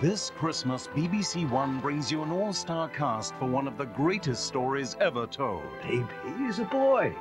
This Christmas, BBC One brings you an all-star cast for one of the greatest stories ever told. Baby is a boy.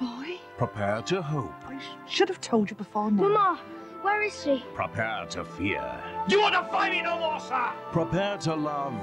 Boy? Prepare to hope. I sh- should have told you before now. Mama, where is she? Prepare to fear. You want to fight me no more, sir? Prepare to love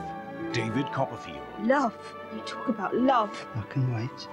David Copperfield. Love. You talk about love. I can wait.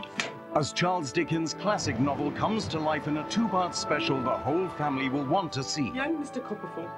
As Charles Dickens' classic novel comes to life in a two-part special the whole family will want to see. Young Mr. Copperfield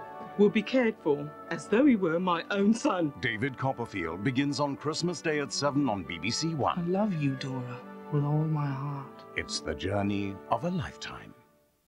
will be cared for as though he were my own son. David Copperfield begins on Christmas Day at 7 on BBC One. I love you, Dora, with all my heart. It's the journey of a lifetime.